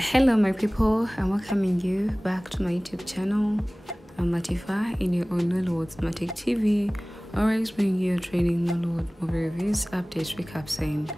Hello, my people. I'm welcoming you back to my YouTube channel. I'm Latifa in your own Nollywood Matic TV. Always bringing you training Nollywood movie reviews, updates, recaps, and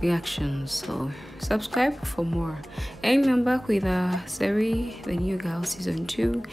reactions. So subscribe for more. And I'm back with uh, Seri, the new girl, season two,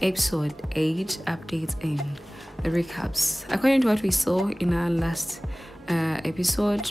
episode eight updates and the recaps. According to what we saw in our last uh, episode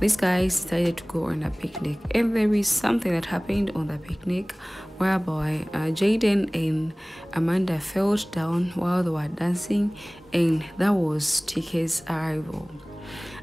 these guys decided to go on a picnic. And there is something that happened on the picnic whereby uh, jaden and amanda fell down while they were dancing and that was tk's arrival.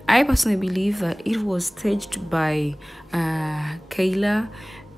I personally believe that it was staged by uh, kayla.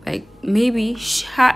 Like maybe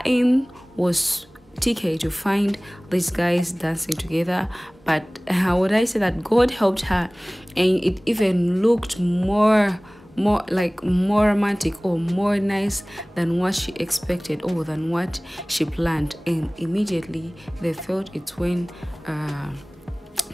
aim was TK to find these guys dancing together, but how would I say that God helped her, and it even looked more more like more romantic or more nice than what she expected or than what she planned and immediately they felt it when uh,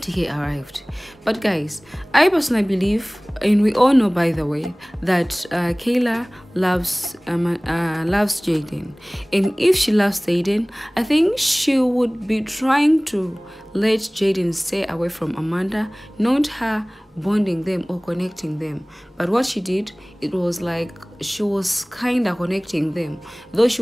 TK arrived. But guys, I personally believe, and we all know by the way, that uh, Kayla loves um, uh, loves Jaden, and if she loves Jaden, I think she would be trying to let Jaden stay away from Amanda, not her bonding them or connecting them. But what she did it was like she was kind of connecting them. Though she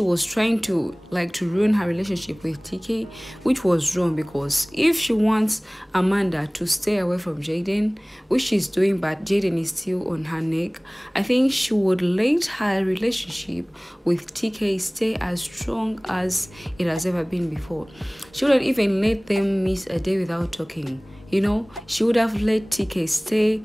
was trying to like to ruin her relationship with tk which was wrong because if she wants amanda to stay away from jaden which she's doing but jaden is still on her neck i think she would let her relationship with tk stay as strong as it has ever been before. She wouldn't even let them miss a day without talking. You know she would have let tk stay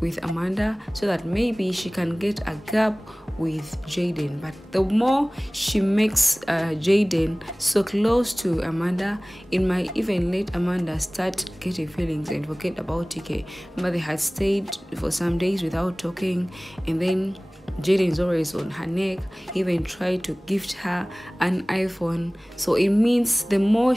with amanda so that maybe she can get a gap with jaden. But the more she makes uh, jaden so close to amanda it might even let amanda start getting feelings and forget about tk but they had stayed for some days without talking and then Jaden is always on her neck. He even tried to gift her an iPhone. So it means the more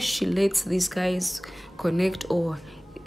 she lets these guys connect or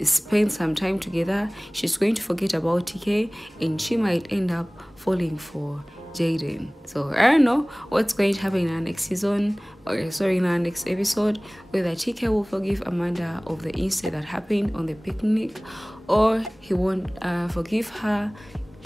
spend some time together, she's going to forget about TK and she might end up falling for Jaden. So I don't know what's going to happen in our next season or sorry in our next episode whether TK will forgive Amanda of the incident that happened on the picnic or he won't uh, forgive her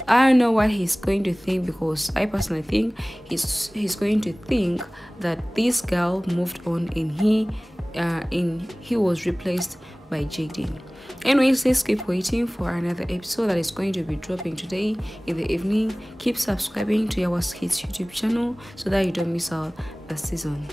I don't know what he's going to think because I personally think he's he's going to think that this girl moved on and he uh, and he was replaced by Jaden. Anyways, let's keep waiting for another episode that is going to be dropping today in the evening. Keep subscribing to our Kids YouTube channel so that you don't miss out the season.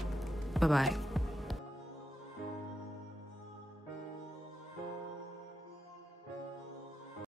Bye bye.